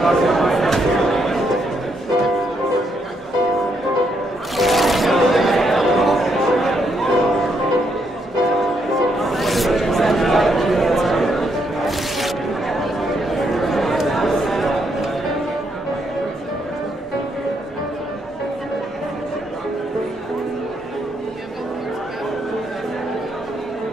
Gracias.